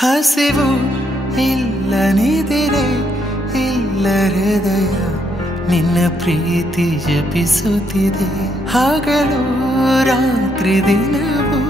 ಹಸಿವು ಇಲ್ಲನಿದಿರೆ ಇಲ್ಲ ಹೃದಯ ನಿನ್ನ ಪ್ರೀತಿ ಜಪಿಸುತ್ತಿದೆ. ಹಗಲು, ರಾತ್ರಿ ದಿನವೂ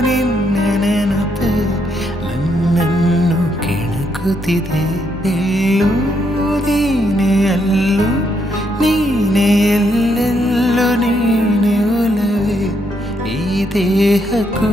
ನಿನ್ನ ನೆನಪು ನನ್ನನ್ನು ಕೆಣಕುತ್ತಿದೆ. ಎಲ್ಲೂ ನೀನೆ ಅಲ್ಲೂ, ನೀನೆ ಎಲ್ಲೆಲ್ಲೂ ನೀನೆ ಒಲವೇ. ಈ ದೇಹಕ್ಕೂ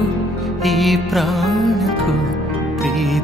ಈ ಪ್ರಾಣಕ್ಕೂ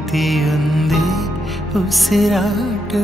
തീയുന്തി ഉസിരാട്ട്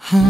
ആ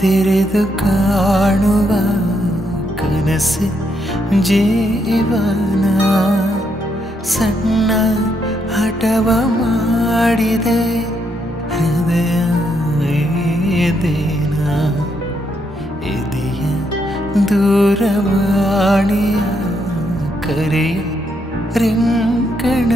തിരതു കാണുവാൻ ಕನಸು ಜೀವನ ಸಣ್ಣ ಹಠವ ಮಾಡಿದೆ ಹೃದಯ ಏದೇನ ಎದೆಯ ದೂರವಾಣಿಯ ಕರೆಯ ರಿಂಕಣ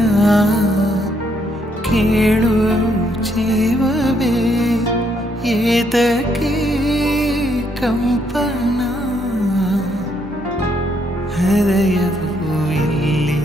ಕೇಳು ಜೀವವೇ ಏತಕ್ಕೆ ಕಂಪನ ಹೃದಯವು ಇಲ್ಲಿ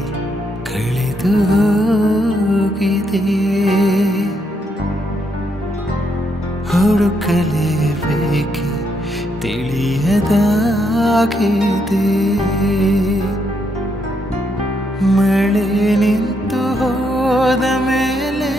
ಕಳೆದು ಹೋಗಿದೆ. ಹುಡುಕಲೇಬೇಕೆ ತಿಳಿಯದಾಗಿದೆ. ಮಳೆ ನಿಂತು ಹೋದ ಮೇಲೆ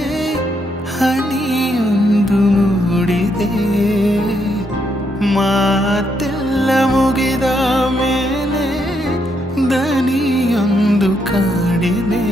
ಹನಿಯೊಂದು ಮೂಡಿದೆ. ಮಾತೆಲ್ಲ ಮುಗಿದ ನೆನೆ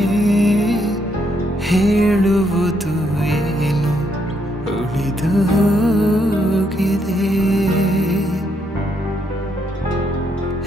ಹೇಳುವುದು ಏನು? ಉಳಿದು ಹೋಗಿದೆ.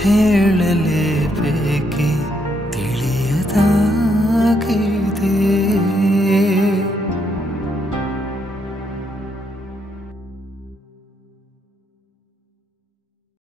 ಹೇಳಲೇಬೇಕೆ ತಿಳಿಯದ